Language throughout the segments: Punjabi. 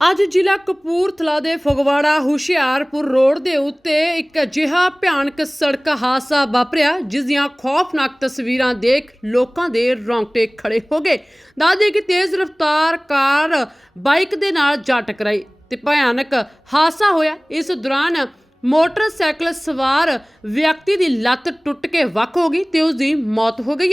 ਅੱਜ ਜ਼ਿਲ੍ਹਾ ਕਪੂਰਥਲਾ ਦੇ ਫਗਵਾੜਾ ਹੁਸ਼ਿਆਰਪੁਰ ਰੋਡ ਦੇ ਉੱਤੇ ਇੱਕ ਅਜਿਹਾ ਭਿਆਨਕ ਸੜਕ ਹਾਦਸਾ ਵਾਪਰਿਆ, ਜਿਸ ਦੀਆਂ ਖੌਫਨਾਕ ਤਸਵੀਰਾਂ ਦੇਖ ਲੋਕਾਂ ਦੇ ਰੌਂਗਟੇ ਖੜੇ ਹੋ ਗਏ। ਦੱਸਦੇ ਕਿ ਤੇਜ਼ ਰਫ਼ਤਾਰ ਕਾਰ ਬਾਈਕ ਦੇ ਨਾਲ ਜਾ ਟਕਰਾਈ ਤੇ ਭਿਆਨਕ ਹਾਦਸਾ ਹੋਇਆ। ਇਸ ਦੌਰਾਨ ਮੋਟਰਸਾਈਕਲ ਸਵਾਰ ਵਿਅਕਤੀ ਦੀ ਲੱਤ ਟੁੱਟ ਕੇ ਵੱਖ ਹੋ ਗਈ ਤੇ ਉਸ ਦੀ ਮੌਤ ਹੋ ਗਈ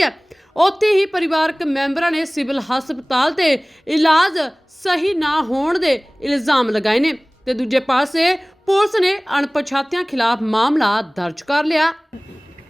ਹੈ। ਉੱਥੇ ਹੀ ਪਰਿਵਾਰਕ ਮੈਂਬਰਾਂ ਨੇ ਸਿਵਲ ਹਸਪਤਾਲ ਤੇ ਇਲਾਜ ਸਹੀ ਨਾ ਹੋਣ ਦੇ ਇਲਜ਼ਾਮ ਲਗਾਏ ਨੇ ਤੇ ਦੂਜੇ ਪਾਸੇ ਪੁਲਿਸ ਨੇ ਅਣਪਛਾਤਿਆਂ ਖਿਲਾਫ ਮਾਮਲਾ ਦਰਜ ਕਰ ਲਿਆ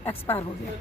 एक्सपायर हो गया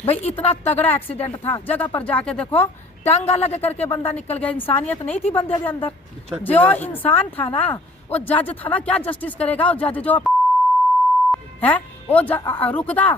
भाई इतना तगड़ा एक्सीडेंट था जगह पर जाके देखो टंग अलग करके बंदा निकल गया इंसानियत नहीं थी बंदे के अंदर जो इंसान था ना वो जज था ना क्या जस्टिस करेगा वो जज जो है वो ज- अ- अ- रुकदा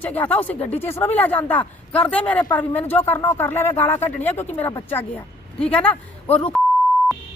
ਚ ਗਿਆ ਥਾ ਉਸੇ ਗੱਡੀ ਚ ਇਸ ਨੂੰ ਵੀ ਲੈ ਜਾਂਦਾ। ਕਰਦੇ ਮੇਰੇ ਪਰ ਵੀ, ਮੈਨੂੰ ਜੋ ਕਰਨਾ ਉਹ ਕਰ ਲਿਆ ਮੈਂ ਗਾਲਾਂ ਕੱਢਣੀਆਂ ਕਿਉਂਕਿ ਮੇਰਾ ਬੱਚਾ ਗਿਆ। ਠੀਕ ਹੈ ਨਾ? ਉਹ ਰੁਕ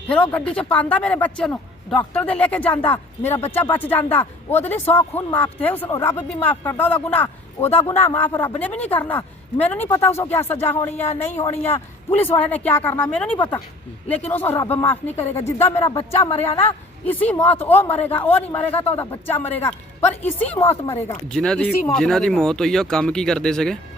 ਫਿਰ ਉਹ ਗੱਡੀ ਚ ਪਾਉਂਦਾ ਮੇਰੇ ਬੱਚੇ ਨੂੰ। ਡਾਕਟਰ ਦੇ ਲੈ ਕੇ ਜਾਂਦਾ, ਮੇਰਾ ਬੱਚਾ ਬਚ ਜਾਂਦਾ। ਉਹਦੇ ਲਈ 100 ਖੂਨ ਮਾਫ ਤੇ ਉਸ ਨੂੰ ਰੱਬ ਵੀ ਮਾਫ ਕਰਦਾ, ਉਹਦਾ ਗੁਨਾਹ। ਉਹਦਾ ਗੁਨਾਹ ਮਾਫ ਰੱਬ ਨੇ ਵੀ ਨਹੀਂ ਕਰਨਾ। ਮੈਨੂੰ ਨਹੀਂ ਪਤਾ ਉਸ ਨੂੰ ਕੀ ਸਜ਼ਾ ਹੋਣੀ ਆ, ਨਹੀਂ ਹੋਣੀ ਆ। ਪੁਲਿਸ ਵਾਲੇ ਨੇ ਕੀ ਕਰਨਾ, ਮੈਨੂੰ ਨਹੀਂ ਪਤਾ। ਲੇਕਿਨ ਉਸ ਨੂੰ ਰੱਬ ਮਾਫ ਨਹੀਂ ਕਰੇਗਾ। ਜਿੱਦਾਂ ਮੇਰਾ ਬੱਚਾ ਮਰਿਆ ਨਾ ਇਸੀ ਮੌਤ ਉਹ ਮਰੇਗਾ ਉਹ ਨਹੀਂ ਮਰੇਗਾ ਤਾਂ ਉਹਦਾ ਬੱਚਾ ਮਰੇਗਾ ਪਰ ਇਸੀ ਮੌਤ ਮਰੇਗਾ ਜਿਨ੍ਹਾਂ ਦੀ ਇਸੀ ਮੌਤ ਜਿਨ੍ਹਾਂ ਦੀ ਮਰੇਗਾ। ਮੌਤ ਹੋਈ ਆ ਉਹ ਕੰਮ ਕੀ ਕਰਦੇ ਸੀਗੇ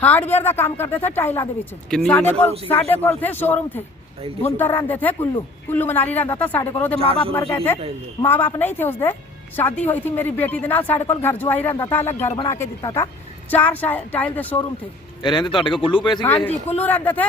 ਹਾਰਡਵੇਅਰ ਦਾ ਕੰਮ ਕਰਦੇ ਥੇ ਟਾਈਲਾਂ ਦੇ ਵਿੱਚ ਕਿੰਨੀ ਸਾਡੇ ਉਮਰ- ਕੋਲ ਸਾਡੇ ਕੋਲ ਥੇ ਸ਼ੋਰੂਮ ਥੇ ਗੁੰਤਰ ਰਹਿੰਦੇ ਥੇ ਕੁੱਲੂ ਕੁੱਲੂ ਮਨਾਲੀ ਰਹਿੰਦਾ ਤਾਂ ਸਾਡੇ ਕੋਲ ਉਹਦੇ ਮਾਪੇ ਮਰ ਗਏ ਥੇ ਮਾਪੇ ਨਹੀਂ ਥੇ ਉਸਦੇ ਸ਼ਾਦੀ ਹੋਈ ਥੀ ਮੇਰੀ ਬੇਟੀ ਦੇ ਨਾਲ ਸਾਡੇ ਕੋਲ ਘਰ ਜਵਾਈ ਰਹਿੰਦਾ ਤਾਂ ਅਲੱਗ ਘਰ ਬਣਾ ਕੇ ਦਿੱਤਾ ਤਾਂ ਚਾਰ ਸ਼ਾ- ਟਾਈਲ ਦੇ ਸ਼ੋਰੂਮ ਥੇ ਇਹ ਰਹਿੰਦੇ ਤੁਹਾਡੇ ਕੋਲ ਕੁੱਲੂ ਪਏ ਸੀਗੇ हाँ जी कुल्लू रहते थे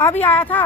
अभी आया था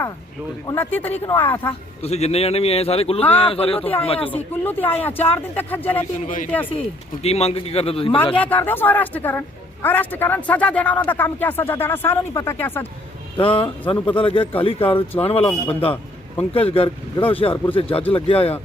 उनतीस तारीख ਨੂੰ ਆਇਆ था ਤੁਸੀਂ ਜਿੰਨੇ ਜਾਣੇ ਵੀ ਆਏ ਸਾਰੇ ਕੁੱਲੂ ਤੋਂ ਹਾਂ ਆਏ ਸਾਰੇ ਕੁੱਲੂ ਤੇ ਉੱਥੋਂ ਆਏ ਹਿਮਾਚਲ ਅਸੀਂ ਕੁੱਲੂ ਤੇ ਆਏ ਹਾਂ ਚਾਰ ਦਿਨ ਤੱਕ ਖੱਜਲ ਹੈ ਤਿੰਨ ਦਿਨ ਤੇ ਅਸੀਂ ਤੋਂ ਕੀ ਮੰਗ ਕੀ ਕਰਦੇ ਤੁਸੀਂ ਮੰਗਿਆ ਕਰਦੇ ਉਸ ਅਰੈਸਟ ਕਰਨ ਅਰੈਸਟ ਕਰਨ ਸਜ਼ਾ ਦੇਣਾ ਉਹਨਾਂ ਦਾ ਕੰਮ ਕਿਆ ਸਜ਼ਾ ਦੇਣਾ ਸਾਨੂੰ ਨਹੀਂ ਪਤਾ ਕਿਆ ਸਜ਼ਾ ਤਾਂ ਸਾਨੂੰ ਪਤਾ ਲੱਗਿਆ ਕਾਲੀ ਕਾਰ ਚਲਾਉਣ ਵਾਲਾ ਬੰਦਾ ਪੰਕਜ ਗਰਗ ਜਿਹੜਾ ਹੁਸ਼ਿਆਰਪੁਰ ਸੇ ਜੱਜ ਲੱਗਿਆ ਆ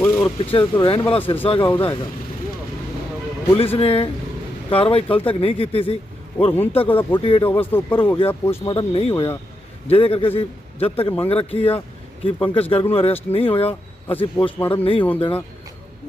ਉਹ ਔਰ ਪਿੱਛੇ ਤੋਂ ਰਹਿਣ ਵਾਲਾ ਸਿਰਸਾ ਗਾ ਉਹਦਾ ਹੈਗਾ ਪੁਲਿਸ ਨੇ ਕਾਰਵਾਈ ਕੱਲ ਤੱਕ ਨਹੀਂ ਕੀਤੀ ਸੀ ਔਰ ਹੁਣ ਤੱਕ ਉਹਦਾ 48 ਆਵਰਸ ਤੋਂ ਉੱਪਰ ਹੋ ਗਿਆ ਪੋਸਟਮਾਰਟਮ ਨਹੀਂ ਹੋਇਆ ਜਿਹਦੇ ਕਰਕੇ ਅਸੀਂ ਜਦ ਤੱਕ ਮੰਗ ਰੱਖੀ ਆ ਕਿ ਪੰਕਜ ਗਰਗ ਨੂੰ ਅਰੈਸਟ ਨਹੀਂ ਹੋਇਆ ਅਸੀਂ ਪੋਸਟਮਾਰਟਮ ਨਹੀਂ ਹੋਣ ਦੇਣਾ।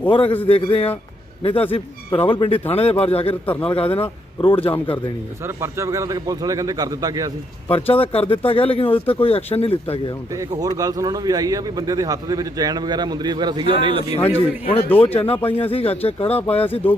ਔਰ ਅਗਰ ਅਸੀਂ ਦੇਖਦੇ ਆ ਨਹੀਂ ਤਾਂ ਅਸੀਂ ਰਾਵਲਪਿੰਡੀ ਥਾਣੇ ਦੇ ਬਾਹਰ ਜਾ ਕੇ ਧਰਨਾ ਲਗਾ ਦੇਣਾ ਰੋਡ ਜਾਮ ਕਰ ਦੇਣੀ ਹੈ। ਸਰ ਪਰਚਾ ਵਗੈਰਾ ਤਾਂ ਪੁਲਿਸ ਵਾਲੇ ਕਹਿੰਦੇ ਕਰ ਦਿੱਤਾ ਗਿਆ ਸੀ। ਪਰਚਾ ਤਾਂ ਕਰ ਦਿੱਤਾ ਗਿਆ ਲੇਕਿਨ ਉਹਦੇ ਤੇ ਕੋਈ ਐਕਸ਼ਨ ਨਹੀਂ ਲਿੱਤਾ ਗਿਆ ਹੁਣ ਤੇ ਇੱਕ ਹੋਰ ਗੱਲ ਸੁਣਨ ਨੂੰ ਵੀ ਆਈ ਆ ਵੀ ਬੰਦੇ ਦੇ ਹੱਥ ਦੇ ਵਿੱਚ ਚੈਨ ਵਗੈਰਾ ਮੁੰਦਰੀ ਵਗੈਰਾ ਸੀਗੀ ਉਹ ਨਹੀਂ ਲੱਭੀ ਹਾਂਜੀ। ਉਹਨੇ ਦੋ ਚੈਨਾਂ ਪਾਈਆਂ ਸੀ ਗੱਚ ਕੜਾ ਪਾਇਆ ਸੀ ਦੋ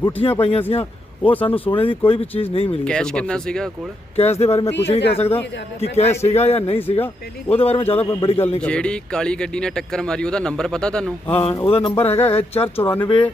ਗੁੱਠੀਆਂ ਪਾਈਆਂ ਸੀਆਂ ਉਹ ਸਾਨੂੰ ਸੋਨੇ ਦੀ ਕੋਈ ਵੀ ਚੀਜ਼ ਨਹੀਂ ਮਿਲੀ ਕੈਸ਼ ਕਿੰਨਾ ਸੀਗਾ ਕੋਲ? ਕੈਸ਼ ਦੇ ਬਾਰੇ ਮੈਂ ਕੁਝ ਨਹੀਂ ਕਹਿ ਸਕਦਾ ਕਿ ਕੈਸ਼ ਸੀਗਾ ਜਾਂ ਨਹੀਂ ਸੀਗਾ ਉਹਦੇ ਬਾਰੇ ਮੈਂ ਜ਼ਿਆਦਾ ਬੜੀ ਗੱਲ ਨਹੀਂ ਕਰ ਸਕਦਾ। ਜਿਹੜੀ ਕਾਲੀ ਗੱਡੀ ਨੇ ਟੱਕਰ ਮਾਰੀ ਉਹਦਾ ਨੰਬਰ ਪਤਾ ਤੁਹਾਨੂੰ? ਹਾਂ ਉਹਦਾ ਨੰਬਰ ਹੈਗਾ HR94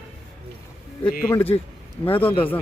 ਇੱਕ ਮਿੰਟ ਜੀ ਮੈਂ ਤੁਹਾਨੂੰ ਦੱਸਦਾ।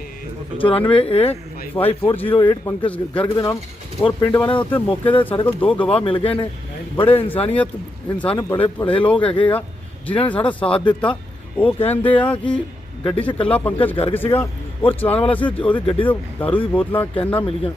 94A 5408 ਪੰਕਜ ਗਰਗ ਦੇ ਨਾਮ। ਔਰ ਪਿੰਡ ਵਾਲਿਆਂ ਉੱਥੇ ਮੌਕੇ ਤੇ ਸਾਡੇ ਕੋਲ ਦੋ ਗਵਾਹ ਮਿਲ ਗਏ ਨੇ। ਬੜੇ ਇਨਸਾਨੀਅਤ ਇਨਸਾਨ ਬੜੇ ਭਲੇ ਲੋਕ ਹੈਗੇ ਆ ਜਿਨ੍ਹਾਂ ਨੇ ਸਾਡਾ ਸਾਥ ਦਿੱਤਾ। ਉਹ ਕਹਿੰਦੇ ਆ ਕਿ ਗੱਡੀ 'ਚ ਇਕੱਲਾ ਪੰਕਜ ਗਰਗ ਸੀਗਾ। ਔਰ ਚਲਾਉਣ ਵਾਲਾ ਸੀ, ਉਹਦੀ ਗੱਡੀ ਤੋਂ ਦਾਰੂ ਦੀ ਬੋਤਲਾਂ, ਕੈਨਾਂ ਮਿਲੀਆਂ।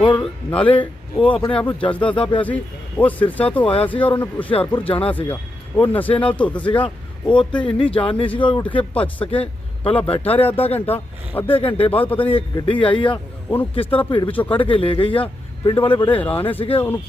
ਔਰ ਨਾਲੇ ਉਹ ਆਪਣੇ ਆਪ ਨੂੰ ਜੱਜ ਦੱਸਦਾ ਪਿਆ ਸੀ, ਉਹ ਸਿਰਸਾ ਤੋਂ ਆਇਆ ਸੀਗਾ ਔਰ ਉਹਨੇ ਹੁਸ਼ਿਆਰਪੁਰ ਜਾਣਾ ਸੀਗਾ। ਉਹ ਨਸ਼ੇ ਨਾਲ ਧੁੱਤ ਸੀਗਾ, ਉਹ ਤੇ ਇੰਨੀ ਜਾਨ ਨਹੀਂ ਸੀਗਾ, ਉਹ ਉੱਠ ਕੇ ਭੱਜ ਸਕੇ। ਪਹਿਲਾਂ ਬੈਠਾ ਰਿਹਾ ਅੱਧਾ ਘੰਟਾ, ਅੱਧੇ ਘੰਟੇ ਬਾਅਦ ਪਤਾ ਨਹੀਂ ਇੱਕ ਗੱਡੀ ਆਈ ਆ, ਉਹਨੂੰ ਕਿਸ ਤਰ੍ਹਾਂ ਭੀੜ ਵਿੱਚੋਂ ਕੱਢ ਕੇ ਲੈ ਗਈ ਆ। ਪਿੰਡ ਵਾਲੇ ਬੜੇ ਹੈਰਾਨ ਸੀਗੇ, ਉਹਨੂੰ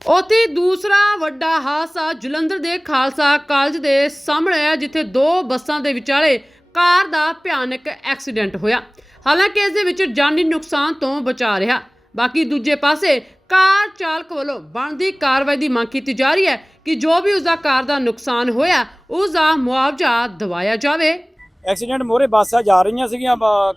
ਉੱਥੇ ਦੂਸਰਾ ਵੱਡਾ ਹਾਦਸਾ ਜਲੰਧਰ ਦੇ ਖਾਲਸਾ ਕਾਲਜ ਦੇ ਸਾਹਮਣੇ ਹੈ ਜਿੱਥੇ ਦੋ ਬੱਸਾਂ ਦੇ ਵਿਚਾਲੇ ਕਾਰ ਦਾ ਭਿਆਨਕ ਐਕਸੀਡੈਂਟ ਹੋਇਆ। ਹਾਲਾਂਕਿ ਇਸ ਦੇ ਵਿੱਚ ਜਾਨੀ ਨੁਕਸਾਨ ਤੋਂ ਬਚਾ ਰਿਹਾ। ਬਾਕੀ ਦੂਜੇ ਪਾਸੇ ਕਾਰ ਚਾਲਕ ਵੱਲੋਂ ਬਣਦੀ ਕਾਰਵਾਈ ਦੀ ਮੰਗ ਕੀਤੀ ਜਾ ਰਹੀ ਹੈ ਕਿ ਜੋ ਵੀ ਉਸ ਦਾ ਕਾਰ ਦਾ ਨੁਕਸਾਨ ਹੋਇਆ ਉਸ ਦਾ ਮੁਆਵਜ਼ਾ ਦਿਵਾਇਆ ਜਾਵੇ। ਐਕਸੀਡੈਂਟ ਮੋਰੇ ਬੱਸਾਂ ਜਾ ਰਹੀਆਂ ਸੀਗੀਆਂ, ਬ-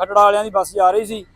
ਖਟੜਾ ਵਾਲਿਆਂ ਦੀ ਬੱਸ ਜਾ ਰਹੀ ਸੀ।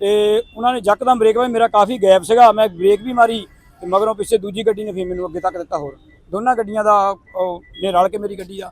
ਤੇ ਉਹਨਾਂ ਨੇ ਯਕਦਮ ਬ੍ਰੇਕ ਵਾਈ ਮੇਰਾ ਕਾਫੀ ਗੈਪ ਸੀਗਾ, ਮੈਂ ਬ੍ਰੇਕ ਵੀ ਮਾਰੀ ਤੇ ਮਗਰੋਂ ਪਿੱਛੇ ਦੂਜੀ ਗੱਡੀ ਨੇ ਫਿਰ ਮੈਨੂੰ ਅੱਗੇ ਤੱਕ ਦਿੱਤਾ ਹੋਰ। ਦੋਨਾਂ ਗੱਡੀਆਂ ਦਾ ਉਹ, ਨੇ ਰਲ ਕੇ ਮੇਰੀ ਗੱਡੀ ਦਾ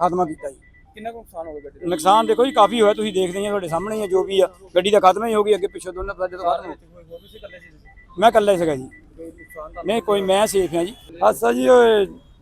ਖਾਤਮਾ ਕੀਤਾ ਜੀ। ਕਿੰਨਾ ਕੁ ਨੁਕਸਾਨ ਹੋ ਗਿਆ ਗੱਡੀ ਨੁਕਸਾਨ ਦੇਖੋ ਜੀ ਕਾਫੀ ਹੋਇਆ ਤੁਸੀਂ ਦੇਖਦੇ ਹੀ ਆ ਤੁਹਾਡੇ ਸਾਹਮਣੇ ਹੀ ਆ ਜੋ ਵੀ ਆ ਗੱਡੀ ਦਾ ਖਾਤਮਾ ਹੀ ਹੋ ਗਈ ਅੱਗੇ ਪਿੱਛੇ ਦੋਨਾਂ ਦਾ ਜਦੋਂ ਖਾਤਮਾ ਹੋਰ ਵੀ ਸੀ ਇਕੱਲੇ ਸੀ ਤੁਸੀਂ? ਮੈਂ ਇਕੱਲਾ ਹੀ ਸੀਗਾ ਜੀ। ਕੋਈ ਨੁਕਸਾਨ ਦਾ ਨਹੀਂ ਕੋਈ ਮੈਂ ਸੇਫ ਹਾਂ ਜੀ। ਹਾਦਸਾ ਜੀ ਉਹ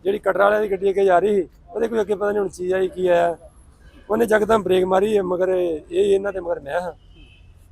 ਜਿਹੜੀ ਕਟਰਾ ਵਾਲਿਆਂ ਦੀ ਗੱਡੀ ਅੱਗੇ ਜਾ ਰਹੀ ਸੀ ਉਹਦੇ ਕੋਈ ਅੱਗੇ ਪਤਾ ਨਹੀਂ ਹੁਣ ਚੀਜ਼ ਆਈ ਕੀ ਆਇਆ ਉਹਨੇ ਜਕਦਮ ਬ੍ਰੇਕ ਮਾਰੀ ਮਗਰ ਇਹ ਇਹਨਾਂ ਦੇ ਮਗਰ ਮੈਂ ਹਾਂ।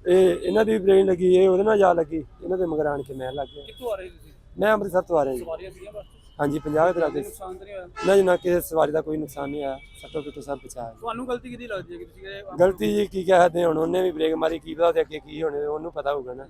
ਇਹ ਇਹਨਾਂ ਦੀ ਵੀ ਬ੍ਰੇਕ ਲੱਗੀ ਇਹ ਉਹਦੇ ਨਾਲ ਜਾ ਲੱਗੀ ਇਹਨਾਂ ਦੇ ਮਗਰ ਆਣ ਕੇ ਮੈਂ ਲੱਗ ਗਿਆ। ਕਿੱਥੋਂ ਆ ਰਹੇ ਤੁਸੀਂ? ਮੈਂ ਅੰਮ੍ਰਿਤਸਰ ਤੋਂ ਆ ਰਿਹਾ ਜੀ। ਸਵਾਰੀਆਂ ਸੀਗੀਆਂ ਬਸ? ਹਾਂਜੀ 50 ਦੇ ਲਾਗੇ ਨੁਕਸਾਨ ਤਾਂ ਨਹੀਂ ਹੋਇਆ? ਨਾ ਜੀ ਨਾ ਕਿਸੇ ਸਵਾਰੀ ਦਾ ਕੋਈ ਨੁਕਸਾਨ ਨਹੀਂ ਆਇਆ ਸੱਟੋ ਪਿੱਟੋ ਸਭ ਬਚਾਇਆ ਤੁਹਾਨੂੰ ਗਲਤੀ ਕਿਹਦੀ ਲੱਗਦੀ ਹੈ ਕਿ ਤੁਸੀਂ ਇਹ ਗਲਤੀ ਜੀ ਕੀ ਕਹਦੇ ਹੁਣ? ਉਹਨੇ ਵੀ ਬ੍ਰੇਕ ਮਾਰੀ ਕੀ ਪਤਾ ਉਹਦੇ ਅੱਗੇ ਕੀ ਹੋਣੇ ਉਹਨੂੰ ਪਤਾ ਹੋਊਗਾ ਨਾ।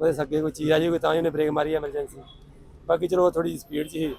ਉਹਦੇ ਅੱਗੇ ਕੋਈ ਚੀਜ਼ ਆ ਜਾਊਗੀ ਤਾਂ ਹੀ ਉਹਨੇ ਬ੍ਰੇਕ ਮਾਰੀ ਐਮਰਜੈਂਸੀ। ਬਾਕੀ ਚਲੋ ਥੋੜੀ ਸਪੀਡ 'ਚ ਸੀ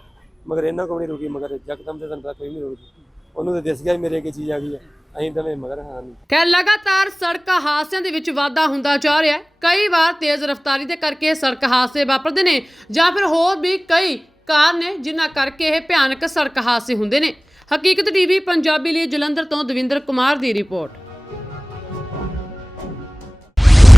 ਮਗਰ ਇਹਨਾਂ ਕੋਲ ਨਹੀਂ ਰੁਕੀ ਮਗਰ ਯਕਦਮ ਤੇ ਤੁਹਾਨੂੰ ਪਤਾ ਕੋਈ ਨਹੀਂ ਰੁਕਦੀ ਉਹਨੂੰ ਤਾਂ ਦਿਸ ਗਿਆ ਵੀ ਮੇਰੇ ਅੱਗੇ ਚੀਜ਼ ਆ ਗਈ ਆ। ਅਸੀਂ ਤਾਂ ਮਗਰ ਹਾਂ ਨਹੀਂ। ਖੈਰ ਲਗਾਤਾਰ ਸੜਕ ਹਾਦਸਿਆਂ ਦੇ ਵਿੱਚ ਵਾਧਾ ਹੁੰਦਾ ਜਾ ਰਿਹਾ ਹੈ। ਕਈ ਵਾਰ ਤੇਜ਼ ਰਫ਼ਤਾਰੀ ਦੇ ਕਰਕੇ ਸੜਕ ਹਾਦਸੇ ਵਾਪਰਦੇ ਨੇ ਜਾਂ ਫਿਰ ਹੋਰ ਵੀ ਕਈ ਕਾਰ ਨੇ ਜਿਨ੍ਹਾਂ ਕਰਕੇ ਇਹ ਭਿਆਨਕ ਸੜਕ ਹਾਦਸੇ ਹੁੰਦੇ ਨੇ। ਹਕੀਕਤ ਟੀਵੀ, ਪੰਜਾਬੀ ਲਈ ਜਲੰਧਰ ਤੋਂ ਦਵਿੰਦਰ ਕੁਮਾਰ ਦੀ ਰਿਪੋਰਟ।